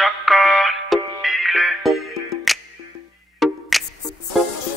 Chaka, ile.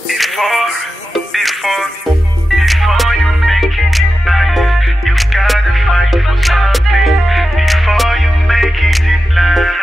Before, before, before you make it in you've gotta fight for something. Before you make it in life,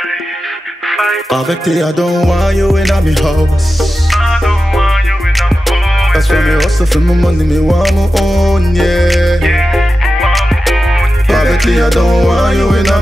fight. Avec tes, I don't want you in my house. I don't want you in my home. That's why me hustle for my money, me want my own, yeah. Yeah, want my own, yeah. Avec tes, I don't want you in my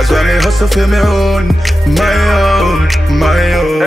That's why me hustle for my own, my own, my own.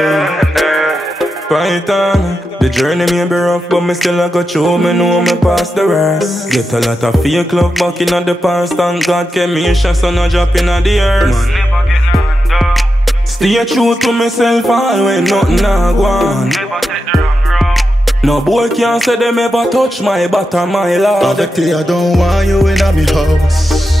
Pietann, the journey may be rough, but me still a go through. Me know me pass the rest. Get a lot of fake love back in the past. Thank God kept me shot, so no drop in the earth. Never get none down. Stay true to myself, all when nothing a go on. Never take the wrong road. No boy can say them ever touch my bottom, my lord. Avec tes, I don't want you in my house.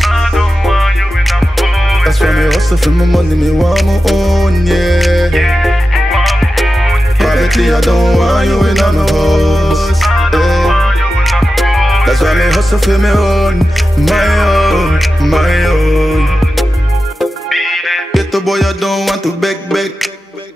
Hustle for my money, me want my own, yeah. Yeah, yeah. I don't want you in my house. You. That's why me hustle for my own, my own, my own. Get the boy, I don't want to beg, beg.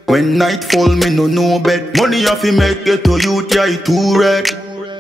When night fall, me no no bed. Money off fi make get to youth, yeah, it too red.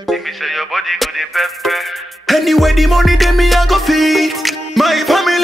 Let me say your body good in pepper. Anyway, the money them me I go feed. My family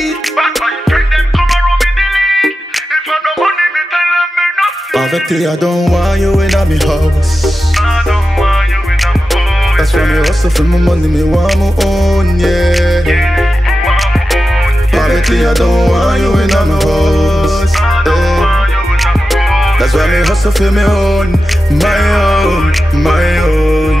Avec tes, I don't want you in my house. I don't want you in my home. That's why me hustle for my money, me want my own, yeah. Yeah, want my own, yeah. Avec tes, I don't want you in my house. Yeah. want you in my home. That's why me hustle for my own, my own, my own.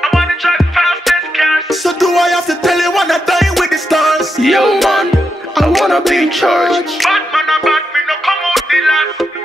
I wanna try fastest cash. So do I have to tell you when I die with the stars? Yo, man, I wanna be in charge.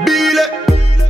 It.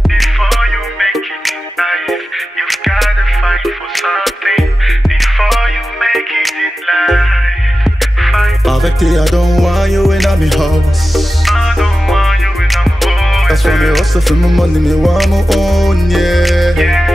Before you make it in life, you've gotta fight for something. Before you make it in life, fight. Avec tes, I don't want you in my house. I don't want you in my home. That's why me hustle for my money, me want my own, yeah. Yeah,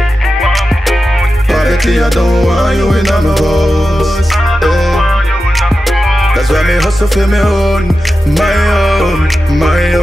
want my own, yeah. I don't want you in my house. I don't yeah. want you in my home. That's why me hustle for my own, my own, my own.